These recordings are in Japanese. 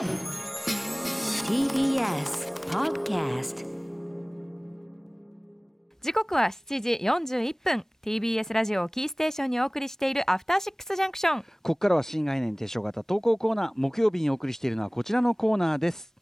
TBS Podcast 時刻は7時41分。TBS ラジオをキーステーションにお送りしているアフターシックスジャンクションここからは新概念提唱型。投稿コーナー木曜日にお送りしているのはこちらのコーナーです。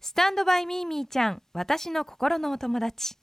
スタンドバイミーミーちゃん。私の心のお友達。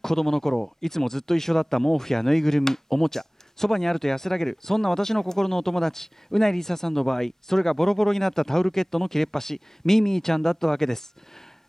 子供の頃いつもずっと一緒だった毛布やぬいぐるみおもちゃそばにあると安らげる。そんな私の心のお友達。うないりささんの場合それがボロボロになったタオルケットの切れっ端。ミーミーちゃんだったわけです。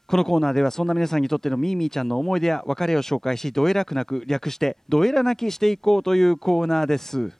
このコーナーではそんな皆さんにとってのミーミーちゃんの思い出や別れを紹介しどえらくなく略してどえら泣きしていこうというコーナーです。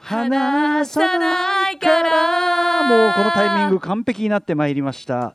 話さないから。もうこのタイミング完璧になってまいりました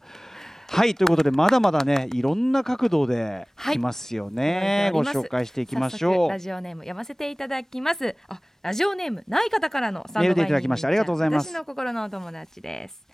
はいということでまだまだねいろんな角度ではい。来ますよね、ご届いております。紹介していきましょう。ラジオネーム読ませていただきます。あラジオネームない方からのメールでいただきました。ありがとうございます。私の心のお友達です。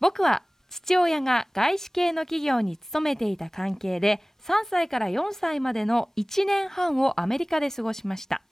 僕は父親が外資系の企業に勤めていた関係で3歳から4歳までの1年半をアメリカで過ごしました。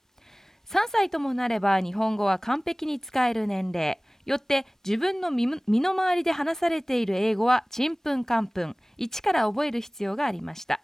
3歳ともなれば日本語は完璧に使える年齢よって自分の身の回りで話されている英語はちんぷんかんぷん。一から覚える必要がありました。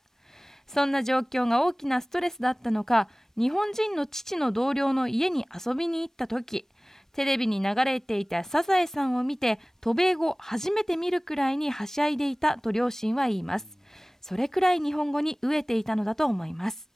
そんな状況が大きなストレスだったのか日本人の父の同僚の家に遊びに行った時テレビに流れていたサザエさんを見て渡米後初めて見るくらいにはしゃいでいたと両親は言います。それくらい日本語に飢えていたのだと思います。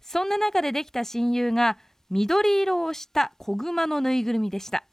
そんな中でできた親友が緑色をした子熊のぬいぐるみでした。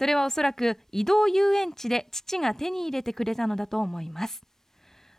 それはおそらく移動遊園地で父が手に入れてくれたのだと思います。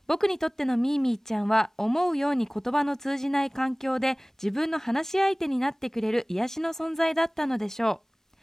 僕にとってのミーミーちゃんは思うように言葉の通じない環境で自分の話し相手になってくれる癒しの存在だったのでしょう。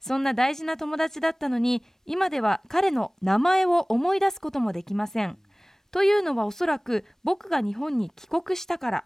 そんな大事な友達だったのに今では彼の名前を思い出すこともできません。というのはおそらく僕が日本に帰国したから。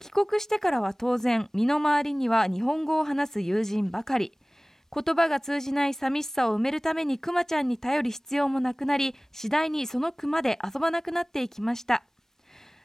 帰国してからは当然身の回りには日本語を話す友人ばかり。言葉が通じない寂しさを埋めるためにクマちゃんに頼る必要もなくなり次第にそのクマで遊ばなくなっていきました。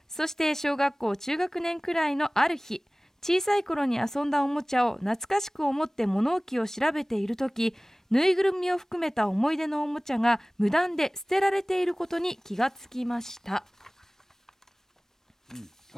そして小学校中学年くらいのある日小さい頃に遊んだおもちゃを懐かしく思って物置を調べている時ぬいぐるみを含めた思い出のおもちゃが無断で捨てられていることに気がつきました。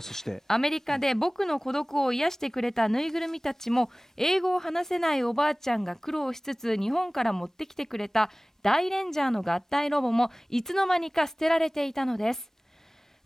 そして？アメリカで僕の孤独を癒してくれたぬいぐるみたちも英語を話せないおばあちゃんが苦労しつつ日本から持ってきてくれた大レンジャーの合体ロボもいつの間にか捨てられていたのです。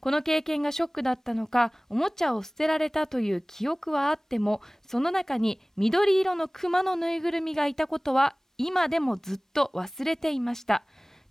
この経験がショックだったのかおもちゃを捨てられたという記憶はあってもその中に緑色のクマのぬいぐるみがいたことは今でもずっと忘れていました。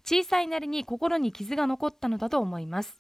小さいなりに心に傷が残ったのだと思います。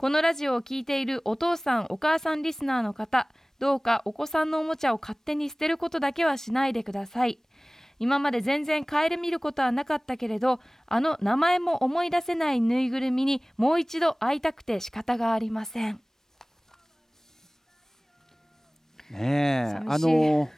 このラジオを聞いているお父さんお母さんリスナーの方どうかお子さんのおもちゃを勝手に捨てることだけはしないでください。今まで全然顧みることはなかったけれどあの名前も思い出せないぬいぐるみにもう一度会いたくて仕方がありません。ねあの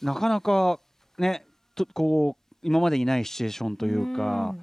なかなかねとこう今までにないシチュエーションというか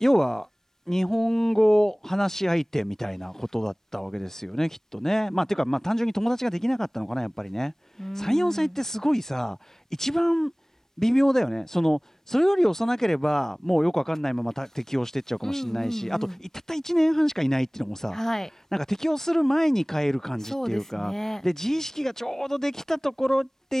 要は日本語話し相手みたいなことだったわけですよねきっとね。まあていうかまあ単純に友達ができなかったのかなやっぱりね。うん。34歳ってすごいさ一番微妙だよね。そのそれより幼ければもうよくわかんないままた適応してっちゃうかもしれないし、うんうんうん。あとたった1年半しかいないっていうのもさ、はい。なんか適応する前に変える感じっていうかね。で自意識がちょうどできたところって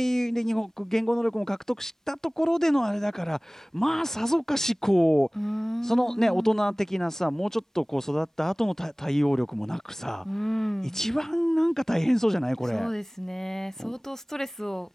いうで日本語言語能力も獲得したところでのあれだからまあさぞかしこうそのね大人的なさもうちょっとこう育った後の対対応力もなくさ、うん。一番なんか大変そうじゃない？これ。そうですね。相当ストレスを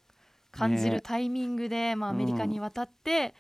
感じるね。タイミングで、まあ、アメリカに渡って、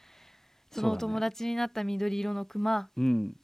そのお友達になった緑色のクマうん。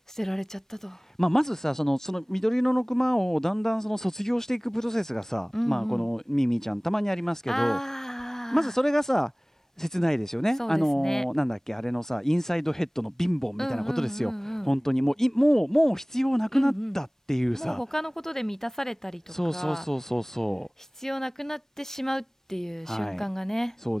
捨てられちゃったと。まあ、まずさそのその緑色のクマをだんだんその卒業していくプロセスがさ、うんうん。まあ、このミーミーちゃんたまにありますけどまずそれがさ切ないですよね。ね。あのーなんだっけあれのさインサイドヘッドの貧乏みたいなことですよ、うんうんうんうん。本当にもういもうもう必要なくなったっていうもうさ、他のことで満たされたりとか。そうそうそうそうそう。必要なくなってしまうっていう瞬間がね、そう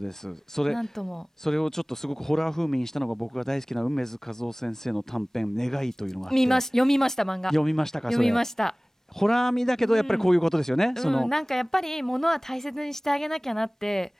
です。それなんとも。それをちょっとすごくホラー風味にしたのが僕が大好きな梅津和夫先生の短編「願い」というのがあって。見まし読みました漫画。読みましたか読みましした、ホラー味だけどやっぱりこういうことですよね、その。うん、なんかやっぱり物は大切にしてあげなきゃなって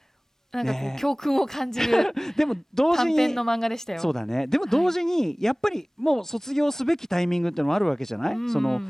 なんかこう、ね。教訓を感じる でも同時に短編の漫画でしたよ。そうだね。でも同時にやっぱりもう卒業すべきタイミングっていうのもあるわけじゃない、うんうんうん。その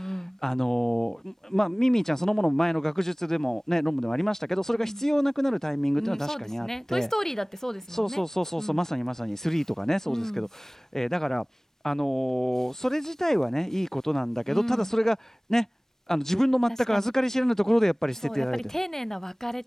あのーまあミミィちゃんそのもの前の学術でもね論文でもありましたけどそれが必要なくなるタイミングっていうのは確かにあって、うんそうですね。トイストーリーだってそうですね。そうそうそうそう、うん。まさにまさに3とかねそうですけど、えーだからあのーそれ自体はねいいことなんだけど、うん。ただそれがねあの自分の全く預かり知らぬところでやっぱり捨てそうやっぱりてられて丁寧な別れ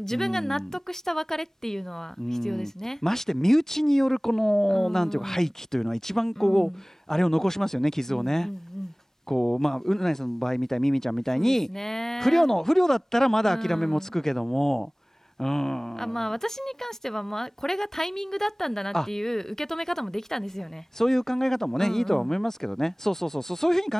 自分が納得した別れっていうのは必要ですね。まして身内によるこの、うん。なんていうか廃棄というのは一番こう、うん。あれを残しますよね傷をね、うんうんこうまあうなぎさんの場合みたいミミちゃんみたいに、ね。不良の不良だったらまだ諦めもつくけども、うんあまあ私に関してはまあこれがタイミングだったんだなっていう受け止め方もできたんですよね。そういう考え方もね、うんうん。いいとは思いますけどね。そうそうそうそう。そういうふうに考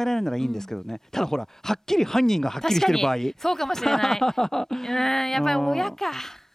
えられるならいいんですけどね、ただほらはっきり犯人がはっきりしてる場合。そうかもしれない。うんやっぱり親か。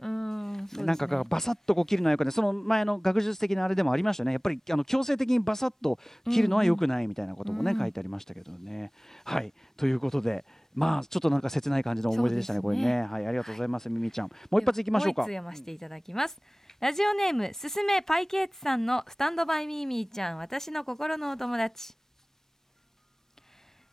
うんね。なんかがバサッとこう切るのはよくない。その前の学術的なあれでもありましたね。やっぱりあの強制的にバサッと切るのはよくないみたいなこともね、うん。うん。書いてありましたけどね。はい。ということでまあちょっとなんか切ない感じの思い出でしたねねこれねはいありがとうございますミミちゃんもう一発いきましょうか読ませていただきます。ラジオネームすすめパイケーツさんのスタンドバイミーミーちゃん私の心のお友達。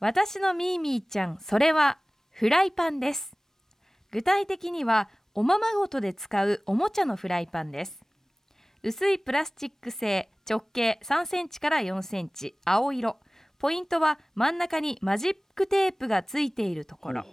私のミーミーちゃんそれはフライパンです。具体的にはおままごとで使うおもちゃのフライパンです。薄いプラスチック製直径3センチから4センチ青色ポイントは真ん中にマジックテープがついているところ。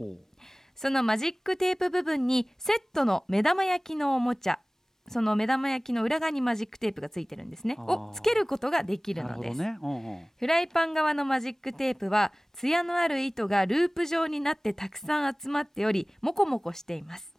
そのマジックテープ部分にセットの目玉焼きのおもちゃ。その目玉焼きの裏側にマジックテープがついてるんですね。をつけることができるのです、ね、うんうん。フライパン側のマジックテープはツヤのある糸がループ状になってたくさん集まっておりモコモコしています。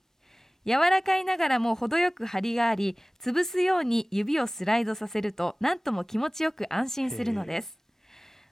柔らかいながらも程よく張りがあり潰すように指をスライドさせると何とも気持ちよく安心するのです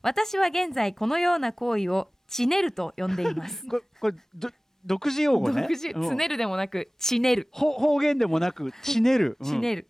私は現在このような行為をチネると呼んでいます。これこれど独自用語ね。独自うん。つねるでもなくチネるほ方言でもなくちねる、うん。チネる、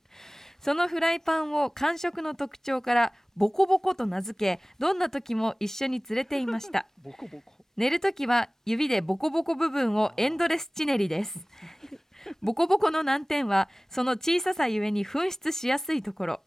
そのフライパンを感触の特徴からボコボコと名付けどんな時も一緒に連れていました。ボコボコ。寝る時は指でボコボコ部分をエンドレスチネリです。ボコボコの難点はその小ささゆえに紛失しやすいところ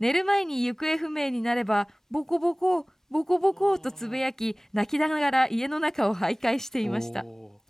寝る前に行方不明になればボコボコボコボコとつぶやき泣きながら家の中を徘徊していました。お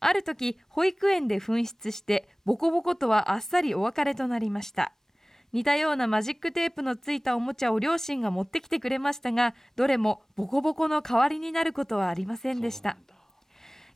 ある時保育園で紛失してボコボコとはあっさりお別れとなりました。似たようなマジックテープのついたおもちゃを両親が持ってきてくれましたがどれもボコボコの代わりになることはありませんでした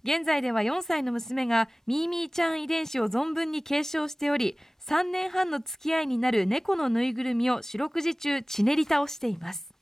現在では4歳の娘がミーミーちゃん遺伝子を存分に継承しており3年半の付き合いになる猫のぬいぐるみを四六時中ちねり倒しています。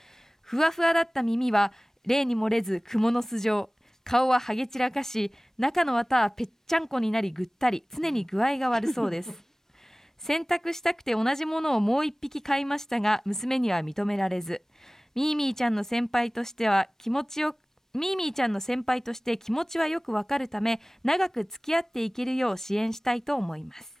ふわふわだった耳は例に漏れず蜘蛛の巣状。顔はハゲ散らかし中の綿はぺっちゃんこになりぐったり常に具合が悪そうです。洗濯したくて同じものをもう一匹買いましたが娘には認められず。ミーミーちゃんの先輩としては気持ちよミーミーちゃんの先輩として気持ちはよくわかるため長く付き合っていけるよう支援したいと思います。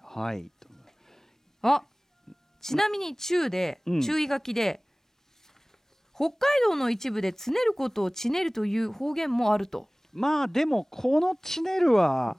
はい。あちなみに中で、うん。注意書きで北海道の一部でつねることをちねるという方言もあると。まあでもこのチネルは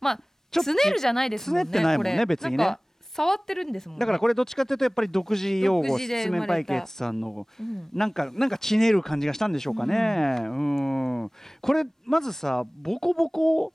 まあつねるじゃないですもんねつねってないもんね別にね触ってるんですもんね。だからこれどっちかっていうとやっぱり独自用語独自でス生まれた。メパイケツさんのうん。なんかなんかちねる感じがしたんでしょうかね。うん。これまずさボコボコ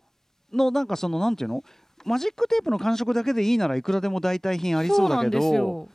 のなんかそのなんていうの？マジックテープの感触だけでいいならいくらでも代替品ありそうだけど。よ。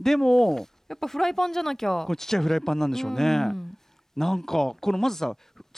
でもやっぱフライパンじゃなきゃ。これちっちゃいフライパンなんでしょうね、うんなんかこのまずさ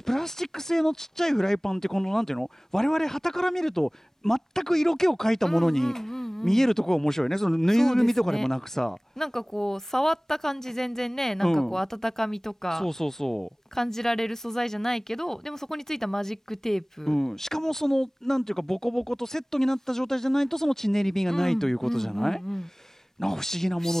プラスチック製のちっちゃいフライパンってこのなんていうの？我々旗から見ると全く色気を描いたものにうんうんうんうん見えるところが面白いね。そのぬいぐるみとかでもなくさ。なんかこう触った感じ全然ねなんかこうんう温かみとかそうそうそ感じられる素材じゃないけどでもそこについたマジックテープ、う、うん、しかもそのなんていうかボコボコとセットになった状態じゃないとそのちねり火がないということじゃない、うんうんうんなん。か不思議なもの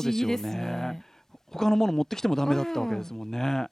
ですよね。ね。他のもの持ってきてもダメだったわけですもんね、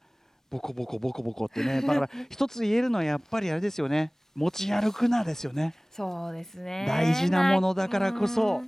ボコボコボコボコってね。だから一つ言えるのはやっぱりあれですよね。持ち歩くなですよね。そうですね。大事なものだからこそ。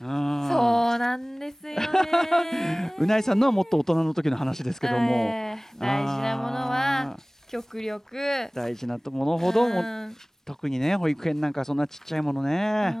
うん。うん。そうなんですよね。うないさんのはもっと大人の時の話ですけども、えー大事なものはあ極力。ー大事なものほどもうん。特にね保育園なんかそんなちっちゃいものね。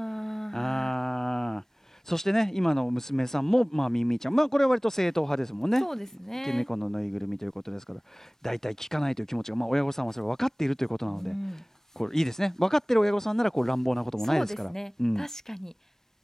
ああーそしてね今の娘さんもまあミミィちゃん。まあこれは割と正統派ですもんね。ーそうですね。猫のぬいぐるみということですから大体聞かないという気持ちが、まあ、親御さんはそれ分かっているということなので、うん。これいいですね。分かってる親御さんならこう乱暴なこともないですから。そうですね、うん。確かに。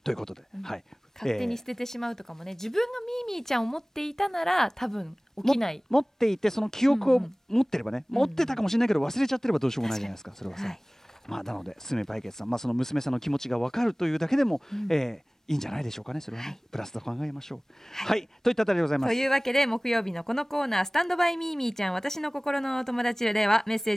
ということで、うん。はい。勝手に捨ててしまうとかもね、自分がミーミーちゃんを持っていたなら多分起きない。持っていてその記憶をうんうん。持ってればね、うん。持ってたかもしれないけど忘れちゃってればどうしようもないじゃないですかそれはさ、はい。まあなのでスメパイケツさん、まあ、その娘さんの気持ちが分かるというだけでも、うん。えーいいんじゃないでしょうかねそれはね、はい。プラスと考えましょう。はい、といったあたりでございます。というわけで木曜日のこのコーナー「スタンドバイミーミーちゃん私の心のお友達」ではメッセー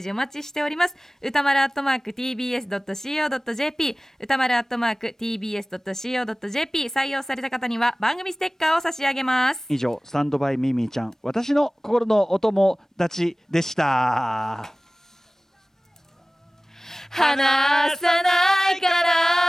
ジお待ちしております。歌丸アットマーク TBS.CO.JP 歌丸アットマーク TBS.CO.JP 採用された方には番組ステッカーを差し上げます。以上スタンドバイミーミーちゃん私の心のお友達でした。話さないから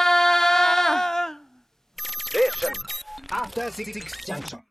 After Six Junction.